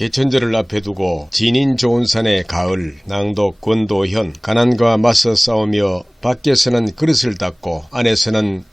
개천절을 앞에 두고 진인 좋은 산의 가을, 낭독 권도현, 가난과 맞서 싸우며 밖에서는 그릇을 닦고 안에서는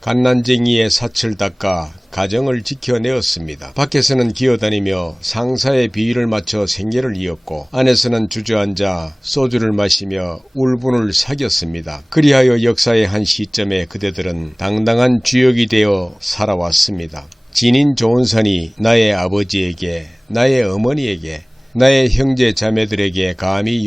갓난쟁이의 사철 닦아 가정을 지켜내었습니다. 밖에서는 기어다니며 상사의 비위를 맞춰 생계를 이었고 안에서는 주저앉아 소주를 마시며 울분을 사겼습니다. 그리하여 역사의 한 시점에 그대들은 당당한 주역이 되어 살아왔습니다. 진인 좋은 산이 나의 아버지에게 나의 어머니에게 나의 형제 자매들에게 감히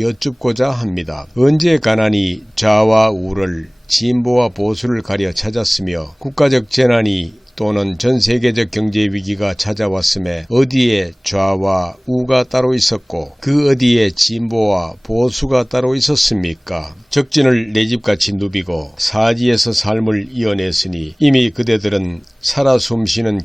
여쭙고자 합니다. 언제 가난이 좌와 우를 진보와 보수를 가려 찾았으며 국가적 재난이 또는 전 세계적 경제 위기가 찾아왔음에 어디에 좌와 우가 따로 있었고 그 어디에 진보와 보수가 따로 있었습니까? 적진을 내 집같이 누비고 사지에서 삶을 이어냈으니 이미 그대들은 살아 숨쉬는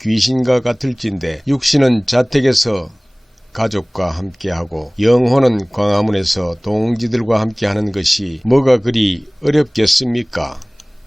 귀신과 같을진데 육신은 자택에서 가족과 함께하고 영혼은 광화문에서 동지들과 함께하는 것이 뭐가 그리 어렵겠습니까?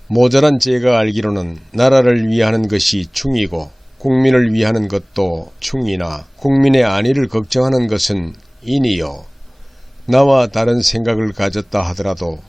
모자란 제가 알기로는 나라를 위하는 것이 충이고 국민을 위하는 것도 충이나 국민의 안위를 걱정하는 것은 인이요. 나와 다른 생각을 가졌다 하더라도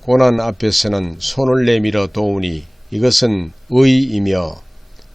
고난 앞에서는 손을 내밀어 도우니 이것은 의이며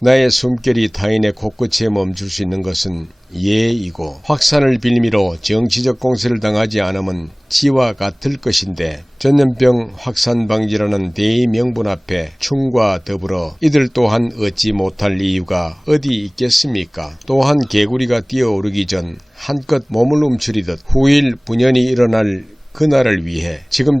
나의 숨결이 타인의 곳곳에 멈출 수 있는 것은 예이고 확산을 빌미로 정치적 공세를 당하지 않으면 지와 같을 것인데 전염병 확산 방지라는 대의 명분 앞에 충과 더불어 이들 또한 얻지 못할 이유가 어디 있겠습니까? 또한 개구리가 뛰어오르기 전 한껏 몸을 움츠리듯 후일 분연이 일어날 그날을 위해 지금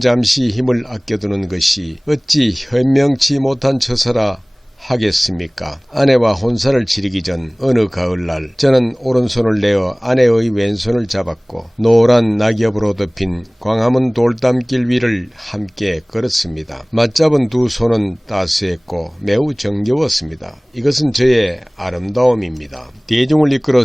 잠시 힘을 아껴두는 것이 어찌 현명치 못한 처사라 하겠습니까? 아내와 혼사를 치르기 전 어느 가을날 저는 오른손을 내어 아내의 왼손을 잡았고 노란 낙엽으로 덮인 광화문 돌담길 위를 함께 걸었습니다. 맞잡은 두 손은 따스했고 매우 정겨웠습니다. 이것은 저의 아름다움입니다. 대중을 이끌어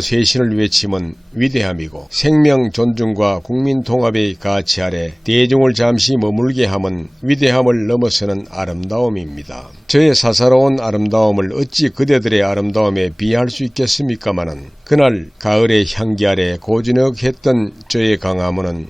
쇄신을 외침은 위대함이고 생명 존중과 국민 통합의 가치 아래 대중을 잠시 머물게 함은 위대함을 넘어서는 아름다움입니다. 저의 사사로운 아름다움을 어찌 그대들의 아름다움에 비할 수 있겠습니까마는 그날 가을의 향기 아래 고즈넉했던 저의 강화문은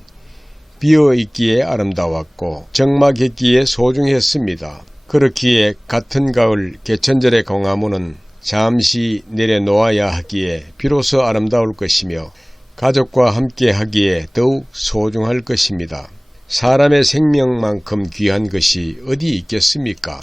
비어있기에 아름다웠고 적막했기에 소중했습니다. 그렇기에 같은 가을 개천절의 강화문은 잠시 내려놓아야 하기에 비로소 아름다울 것이며 가족과 함께 하기에 더욱 소중할 것입니다. 사람의 생명만큼 귀한 것이 어디 있겠습니까?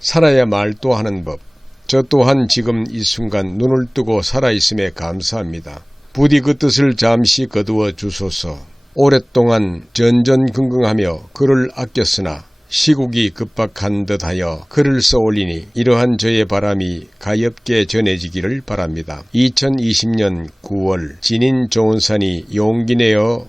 살아야 말도 하는 법. 저 또한 지금 이 순간 눈을 뜨고 살아있음에 감사합니다. 부디 그 뜻을 잠시 거두어 주소서. 오랫동안 전전긍긍하며 그를 아꼈으나 시국이 급박한 듯하여 글을 써올리니 이러한 저의 바람이 가엽게 전해지기를 바랍니다. 2020년 9월 진인 좋은산이 용기 내어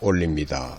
올립니다.